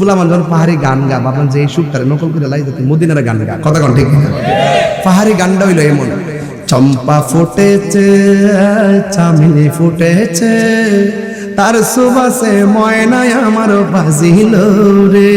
ফুলামান যখন পাহাড়ি গান গা বাবা যে সুরটারে নকল করে লাই যাতে মদিনার গান গা। কথা কন ঠিক? পাহাড়ি গানটা হইল এমন, চম্পা ফুটেছে, চামিনি ফুটেছে, তার সুবাসে ময়নায় আমার বাজিল রে।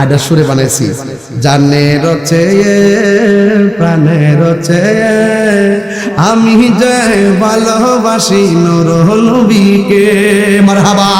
আডা সুরে বানাইছি, জানে রচে প্রাণে রচে আমি যে ভালোবাসি নূর নবীকে। মারহাবা!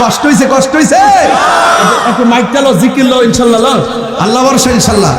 কষ্ট হইছে কষ্ট হইছে। একটু মাইক চালো জিকির লো ইনশাল্লাহ লো। আল্লাহ বর্ষা ইনশাল্লাহ।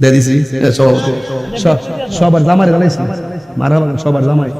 দে দিছি। সবার জামাই জানাইছি মারহাবা সবার জামাই।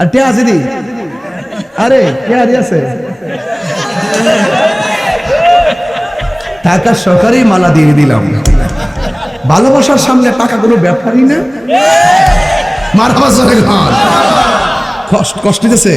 আর কে আছে দি? আরে আদি আছে। টাকা সরকারি মালা দিয়ে দিলাম। ভালোবাসার সামনে টাকা কোনো ব্যাপারই না জোরে কষ্ট কষ্ট দিতেছে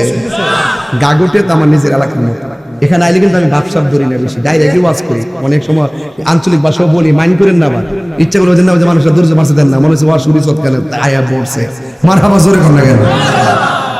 গাগুটে তো আমার নিজের এলাকার মতো। এখানে আইলে কিন্তু আমি ব্যবসা ধরি না বেশি ডাইরেক্টলি ওয়াজ করি। অনেক সময় আঞ্চলিক ভাষাও বলি, মাইন্ড করেন না আবার। ইচ্ছা করে জন্য যে মানুষরা দূর মারছে দেন না। মনে ওয়াজ শুরু সৎ কেন? আয়া পড়ছে। মার হাবা জোরে কর না কেন?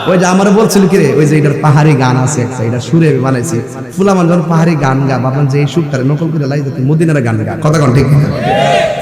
ওই যে আমার বলছিল কি রে, ওই যে এটার পাহাড়ি গান আছে একটা, এটা সুরে বানাইছি। ফুলামান যখন পাহাড়ি গান গা বাবা যে এই সুরটারে নকল করে লাই যাতে মদিনার গান গা কথা কন ঠিক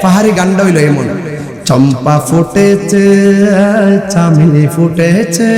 পাহাড়ি গানটা হইল এমন, চম্পা ফুটেছে, চামিনি ফুটেছে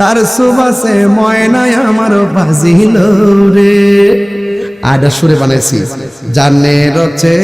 তার সুবাসে ময়নায় আমার বাজিল রে। আডা সুরে বানাইছি। জানে রচে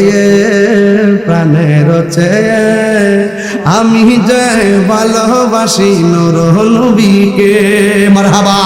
প্রাণে রচে আমি যে ভালোবাসি নূর নবীকে মারহাবা।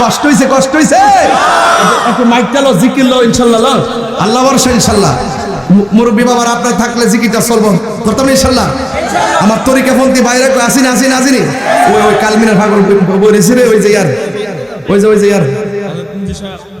কষ্ট হইছে কষ্ট হইছে। একটু মাইক চালো জিকির লো ইনশাল্লাহ। আল্লাহ বর্ষা ইনশাল্লাহ। মুরব্বী বাবার আপনার থাকলে জিকিরটা চলবো। না ইনশাল্লাহ? আমার তরিকা ফন্তি বাইরে আসিনি আসিনি আসিনি। ওই ওই কালমিনার ভাগল বলেছি রে ওই যে ইয়ার। ওই যে ওই যে ইয়ার।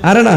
আরে না।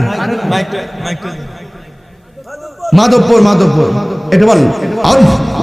মাধবপুর মাধবপুর। এটা বল। আন,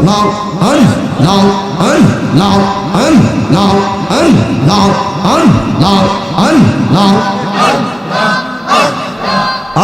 নাও আন নাও আন নাও আন নাও আন নাও আন নাও আন নাও।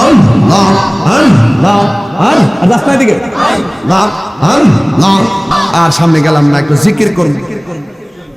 আন নাও আন নাও, আন আর রাস্তার দিকে। নাও আর সামনে গেলাম না একটু জিকির করুন।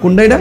কোনটা এটা?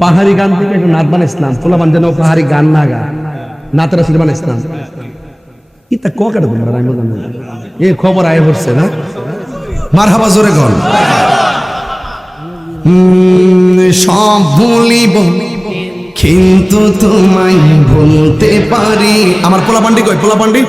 পাহাড়ি গান থেকে একটু নাচ বানাইছিলাম পোলাবান যেন পাহাড়ি গান না গা নাতের আসলে বানাইছিলাম ইতা ককাটা তোমরা আমি বললাম না। এ খবর আয় পড়ছে না। মার হাবা জোরে গল। সব ভুলিব। কিন্তু তোমায় ভুলতে পারি। আমার পোলা পান্ডি কই? পোলা পান্ডি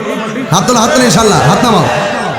হাত তোলা হাত তোলা ইনশাল্লাহ হাত নামাও।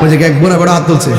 ওই যে এক বুড়া বেড়া হাত তুলছে।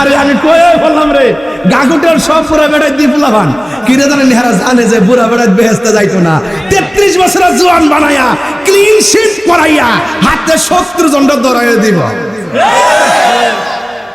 আরে আমি কয়ে বললাম রে গাগুটের সব বুড়া বেড়াই দি পোলাবান কিরে জানে নেহারা জানে যে বুড়া বেড়াই বেহেস্তে যাইতো না। তেত্রিশ বছরের জোয়ান বানাইয়া ক্লিন শিট করাইয়া হাতে শত্রু জন্ড ধরাইয়া দিব।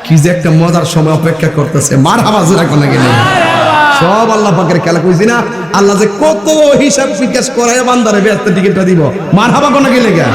কি যে একটা মজার সময় অপেক্ষা করতেছে। মার হাবাজ রাখো না গেলে? সব আল্লাহ পাকের খেলা কইছি না। আল্লাহ যে কত হিসাব বিকাশ করায় বান্দারে ব্যস্ত টিকিটটা দিব। মার হাবা কোনো গেলে গা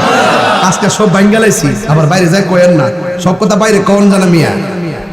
আজকে সব বাইঙ্গালাইছি আবার বাইরে যায় কয়েন না। সব কথা বাইরে কন জানা মিয়া।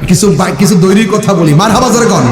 কিছু কিছু দৈরির কথা বলি। মার হাবা জোরে কন।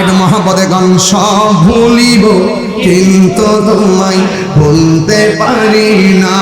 এক মহাপদে গন সব ভুলিব, কিন্তু তোমায় ভুলতে পারি না।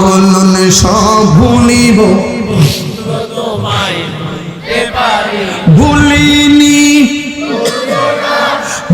বলুন সব ভুলিব।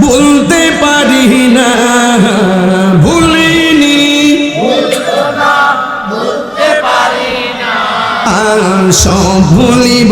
বলতে পারি না, ভুলিনি। আর সব ভুলিব,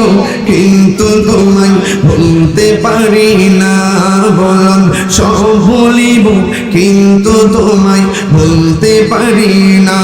কিন্তু তোমায় ভুলতে পারি না। বলন, সব ভুলিব, কিন্তু তোমায় ভুলতে পারি না।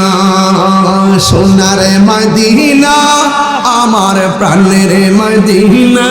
সোনার মাদিনা, আমার প্রাণের মদিনা,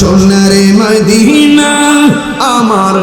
সোনার মদিনা। আমার।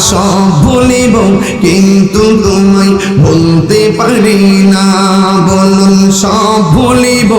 সব ভুলিব কিন্তু তোমায় ভুলতে পারি না। বলুন, সব ভুলিব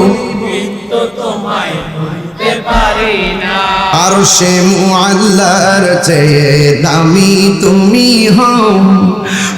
আর সে মুআল্লার চেয়ে দামি তুমি হও।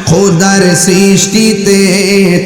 খোদার সৃষ্টিতে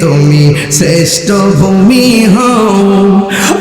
তুমি শ্রেষ্ঠ ভূমি হও।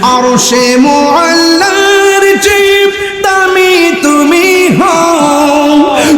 আর সে মুআল্লার চেয়ে দামি তুমি হও।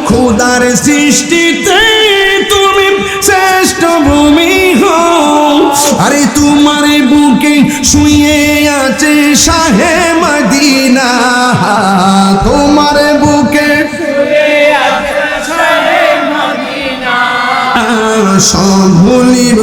খোদার সৃষ্টিতে তুমি শ্রেষ্ঠ ভূমি হও। আরে তোমার বুকে শুয়ে আছে শাহে মদিনা। তোমার বুকে সব ভুলিব,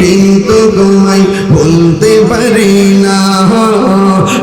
কিন্তু তোমায় বলতে পারি না।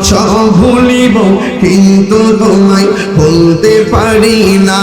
সব ভুলিব, কিন্তু তোমায় বলতে পারি না।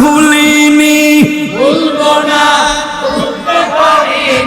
ভুলিনি।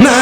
না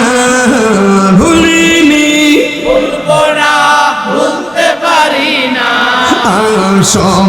সব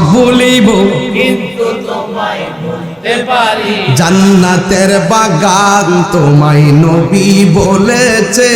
জান্নাতের বাগান তোমায় নবী বলেছে।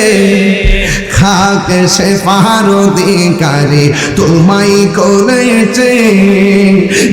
খাকে সে পারদিকারে তোমায় করেছে।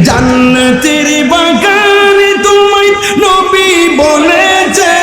জান্নাতের বাগান তোমায় নবী বলেছে।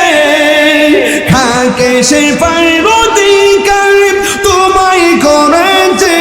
খাকে সে পারদিকারে তোমায় করেছে।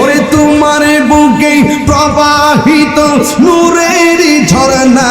ওরে তোমার বুকে প্রবাহিত নূরের ঝরনা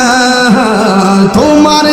তোমার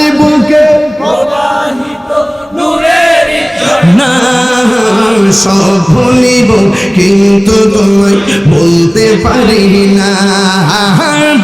সব ভুলিব কিন্তু তোমায় বলতে পারি না।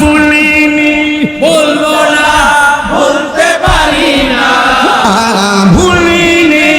ভুলিনি বলব না বলতে পারি না। ভুলিনি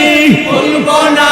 বলব না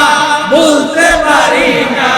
বলতে পারি না।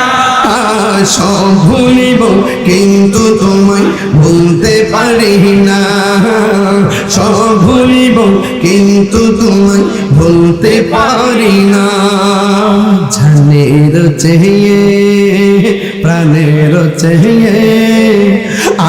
সব ভুলিব কিন্তু তোমায় ভুলতে পারি না। সব ভুলিব কিন্তু তোমায় ভুলতে পারি না। জানের চেয়ে, প্রাণের চেয়ে।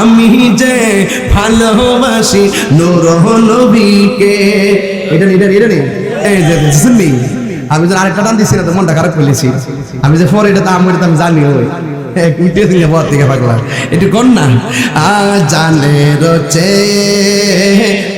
আমি যে ভালোবাসি নবীকে। এটা এটা এটা নেই। এই যে শুনলি আমি যে আরেকটা টান দিচ্ছি না তো মনটা খারাপ করেছি আমি যে ফোর এটা তো আমি এটা আমি জানি ওই। কুটে দিলে পাগলা। একটু কর আ জানে রচে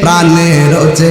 প্রাণে রচে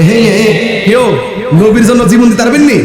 নবীর জন্য জীবন দিতে পারবেন নি?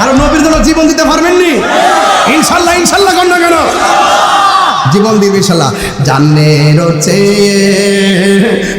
আর নবীর জন্য জীবন দিতে পারবেন নি ইনশাল্লাহ ইনশাল্লাহ কর না কেন? জীবন দিবে ইনশাল্লাহ। জানে রচে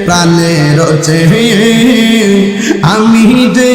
প্রাণে রচে আমি যে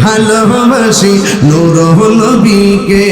ভালোবাসি নূর নবীকে।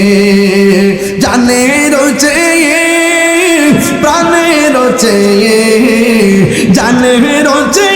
জানে রচে প্রাণে রচে জানে রচে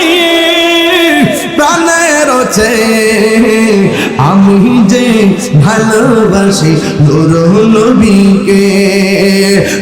ভালোবাসি নূর নবীকে।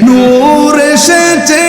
নূর এসেছে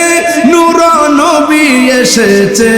নূর নবী এসেছে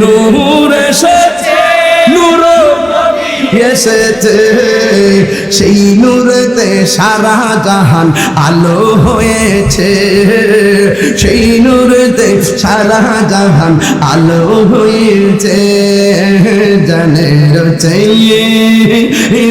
নূর এসে এসেছে। সেই নূরেতে সারা জাহান আলো হয়েছে। সেই নূরেতে সারা জাহান আলো হয়েছে। জানের চেয়ে,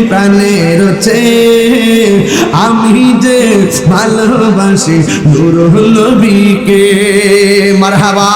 প্রাণের চেয়ে আমি যে ভালোবাসি নূর নবীকে। মারহাবা।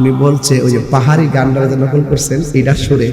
উনি বলছে, ওই যে পাহাড়ি গানটা যে নকল করছেন, এটা সুরে।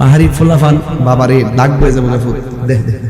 পাহাড়ি ফুলাফান, বাবারে ডাক বয়ে যাব ফুল দেখ দেখ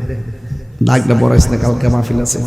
ডাকটা বড় না, কালকে মাহফিল আছে।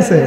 আছে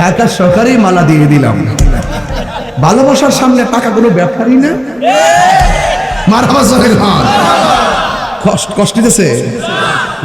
টাকা সরকারি মালা দিয়ে দিলাম। ভালোবাসার সামনে টাকা কোনো ব্যাপারই না? মারাবা জোরে কষ্ট কষ্ট দিতেছে।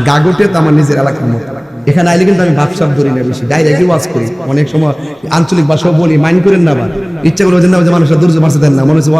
গাগটে তো আমার নিজের এলাকার মতো। এখানে আইলে কিন্তু আমি ভাবসাব ধরি না বেশি ডাইরেক্টলি ওয়াজ করি। অনেক সময় আঞ্চলিক ভাষাও বলি, মাইন্ড করেন না আবার। ইচ্ছা করে ওই জন্য যে মানুষরা মারছে দেন না, মনে হচ্ছে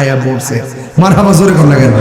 আয়া বলছে না কেন?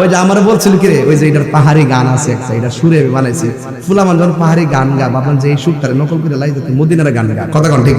ওই যে আমার বলছিল কি রে, ওই যে এটার পাহাড়ি গান আছে একটা, এটা সুরে বানাইছে। ফুলামান যখন পাহাড়ি গান গা ভাবলাম যে এই সুরটারে নকল করে লাই দিতে মদিনার গান গা। কথা কন ঠিক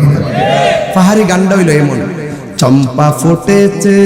পাহাড়ি গানটা হইল এমন, চম্পা ফুটেছে,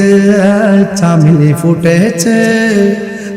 চামেলি ফুটেছে,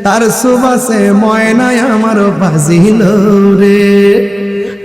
তার সুবাসে ময়নায় আমার বাজিল রে।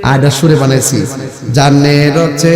আডা সুরে বানাইছি। জানে রচে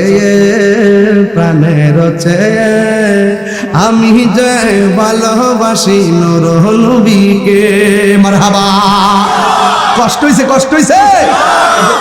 প্রাণে রচে আমি যে ভালোবাসি নর নবীকে। মারহাবা। কষ্ট হইছে কষ্ট হইছে।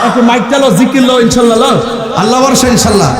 একটু মাইক চালো, জিকির লো, ইনশাল্লাহ লো আল্লাহ বর্ষা ইনশাল্লাহ।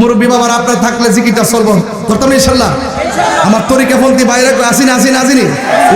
মুরব্বী বাবার আপনার থাকলে জিকিরটা চলবো। করতাম ইনশাল্লাহ? আমার তরিকা ফলতি বাইরে আসিনি আসিনি আসিনি।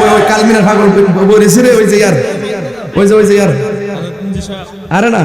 ওই ওই কালমিনার ফাগল বলেছি রে, ওই যে ইয়ার। ওই যে ওই যে ইয়ার। আরে না।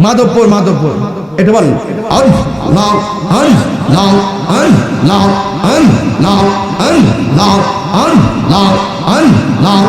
মাধবপুর মাধবপুর। এটা বল। আন নাও আন নাও আন নাও আন নাও আন নাও আন নাও আন নাও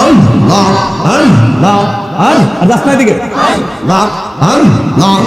আন নাও আন নাও আন। আর রাস্তার দিকে। নাও আন নাও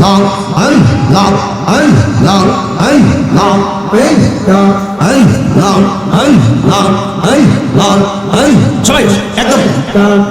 নাও আন নাও আন নাও আন নাও আন নাও আন নাও আন নাও আন নাও আন সবাই একদম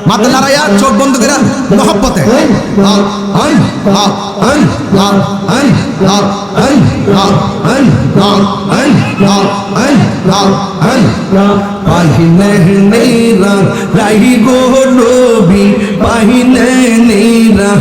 মাথা নাড়াইয়া চোখ বন্ধ করে মহব্বতে লাল আন লাল আন লাল আন লাল আন লাল আন লাল আন লাল আন লাল আন পাহিনে নেরা রাহি গো নবী পাহিনে নেরা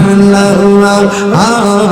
আল্লাহ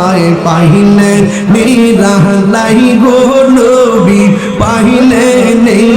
আয় পাহিলে নেই পাহিলে নেই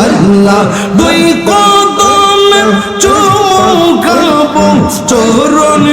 আল্লাহ দুই কদম চুমু চরণ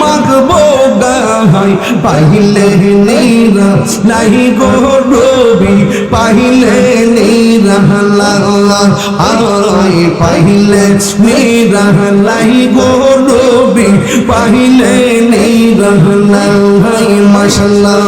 মাগবো গাহাই। পাহিলে নীরা নাহি গো রবি, পাহিলে নীরা লাল্লা আয় পাহিলে নীরা নাহি গো রবি, পাহিলে নীরা লাল্লাই মাশাল্লাহ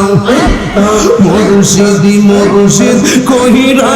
মুর্শিদি, মুর্শিদ কহিরা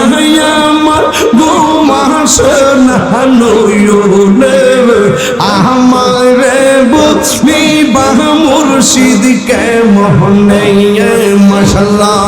আমার গোমাস নয়নে আমার বুঝবি বাহ মুর্শিদ কে মোহনে মশাল্লাহ?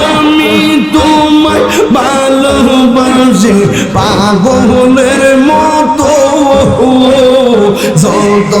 আমি তোমায় ভালোবাসি, পাগলের মতো। যত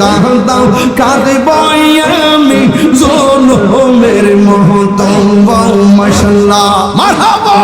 কাঁদাও কাঁদব আমি জনমের মহতঙ্গ মশলা মারহাবা!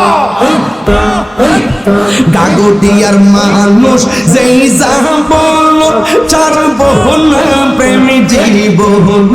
দাগুটিয়ার মানুষ, যেই যাব চার বহন, প্রেমী জীবন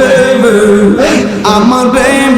আমার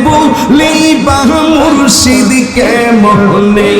বলি বাহ মুর্শিদ কে মনে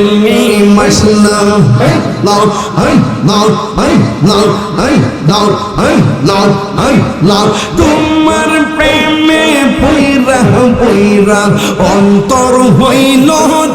মশলা loud high loud high loud high loud high নাও হাই তোমার প্রেম পইরা পইরা অন্তর হইল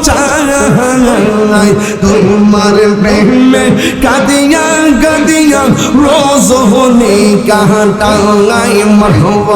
চাই। তোমার প্রেমে কাঁদিয়া কাঁদিয়া রোজনে কাহাটাই মহব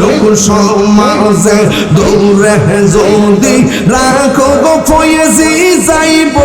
লোক সমাজে দৌড়ে যদি ফয়েজি যাইব,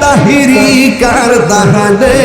তাহিরি কার তাহারে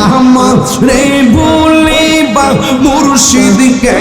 আমার রে মুর্শিদ কে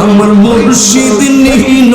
আমার মুর্শিদ নিহীন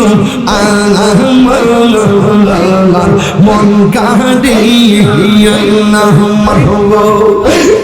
মন কাহারে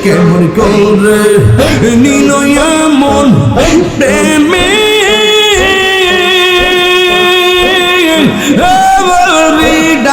কেমন করে নিনয়া মন প্রেমে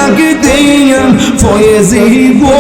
তাকিতেন ফয়েজে গো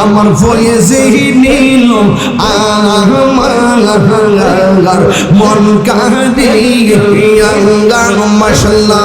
আমার ফয়েজে নীল আমার মন কাঁদে আঙ্গার মশলা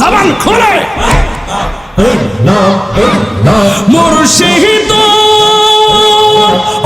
জবান খোলে মুর্শিদ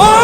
ও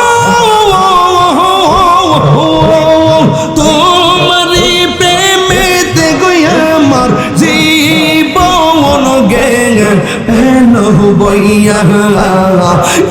বইয়া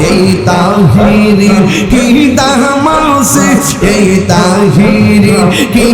এই তাহিরি কি তাহমাসে এই তাহিরি কি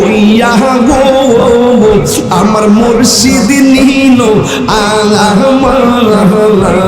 উইয়া গো আমার মুর্শিদ নিল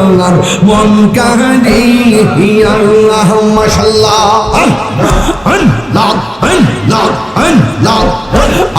আমার মন কাহারি আল্লাহ, মাশাল্লাহ।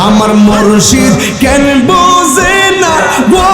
আমার মুর্শিদ কেন বোঝে না? গো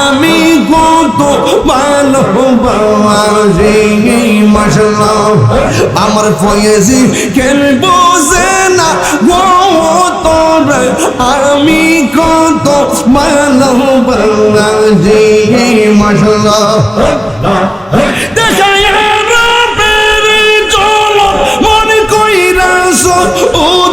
আমি কত ভালোবাসি মাশাল্লাহ। আমার ফয়েজি কেন বোঝে না? গো আমি কত মানব বাংলা যে মশলা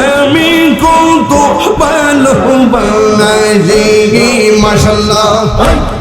আমি কত ভালো বাংলাদেশি মাসাল্লাহ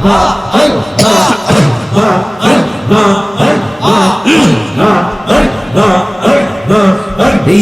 Ah, ah, ah, ah, ah, ah, ah, ah, ah, ah, ah, ah, ah, ah, ah,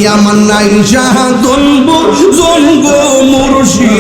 আমার নাই শাহ দনবু জঙ্গ মুর্শি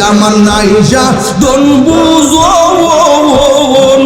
আমার নাই শাহ দনবু জন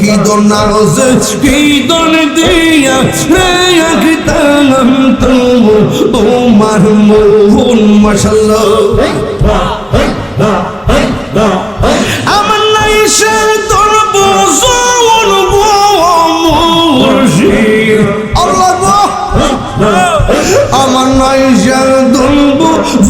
কি দন্না রসে কি দন দিয়া রে আকিতাম তুমি তোমার মোহন মশাল্লাহ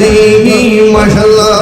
ভালোবাসি মাশাল্লাহ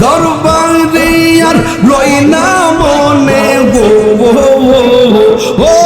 দরবারে আর রই না মনে গো ও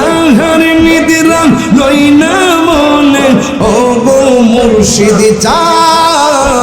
আহার নিদিরাম রই না মনে, ও গো মুর্শিদ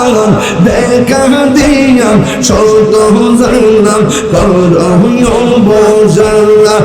চান দেখা দিয়া সত জানলাম করো বোঝাল্লা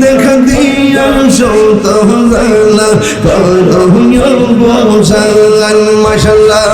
দেখা দিয়া সত জানলাম করো বোঝাল্লান মাশাল্লাহ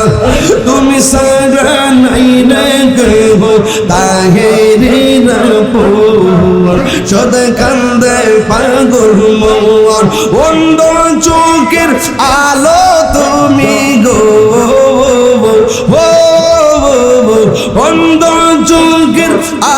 তুমি সারা নাই রে গব তাহেরি রাপোর সদ কান্দে পাগল মোর অন্ধ চোখের আলো ও অন্ধ চোখের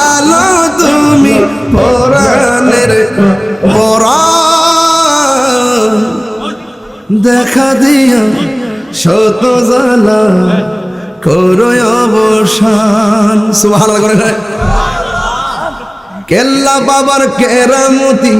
আলো তুমি পরাণের পরাণ। দেখা দিয়া শত জ্বালা করো অবসান। সুবহান করে কেল্লা বাবার কেরামতি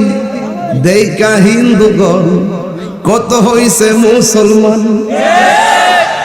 দেখা হিন্দুগণ, কত হইছে মুসলমান?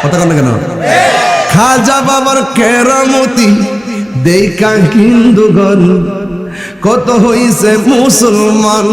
কথা কেন কেন? খাজা বাবার কেরামতি দেখা হিন্দুগণ কত হইছে মুসলমান?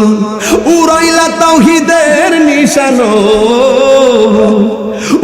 উড়াইলা তাওহিদের নিশানো।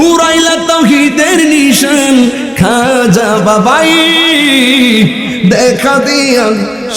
উড়াইলা তাওহিদের নিশান খাজা বাবাই। দেখা দিয়া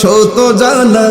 শত জানা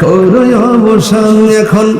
করো অবসান এখন।